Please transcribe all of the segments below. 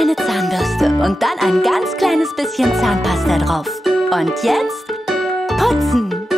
eine Zahnbürste und dann ein ganz kleines bisschen Zahnpasta drauf. Und jetzt putzen.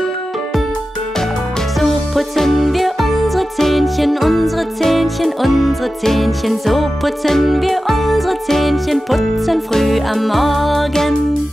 So putzen wir unsere Zähnchen, unsere Zähnchen, unsere Zähnchen. So putzen wir unsere Zähnchen, putzen früh am Morgen.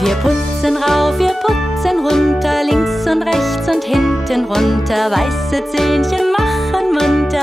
Wir putzen rauf, wir putzen runter, links und rechts und hinten runter. Weiße Zähnchen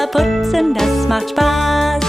munter, putzen, das macht Spaß.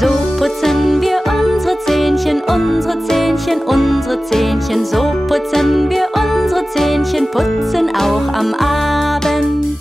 So putzen wir unsere Zähnchen, unsere Zähnchen, unsere Zähnchen. So putzen wir unsere Zähnchen, putzen auch am Abend.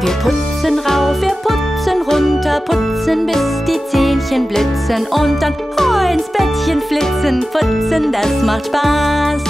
Wir putzen rauf, wir putzen runter, putzen bis die Zähnchen blitzen und dann oh, ins Bettchen flitzen. Putzen, das macht Spaß.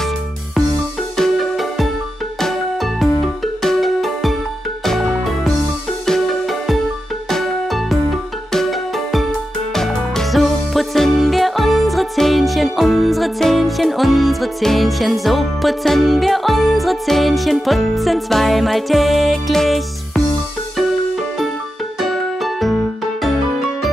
So putzen wir unsere Zähnchen, unsere Zähnchen, unsere Zähnchen. So putzen wir unsere Zähnchen, putzen zweimal täglich.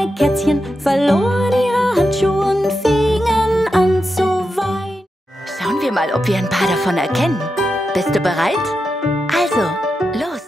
Kleine Kätzchen verloren ihre Handschuhe und fingen an zu weinen. Schauen wir mal, ob wir ein paar davon erkennen. Bist du bereit? Also, los!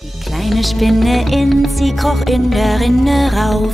Die kleine Spinne in sie kroch in der Rinne rauf.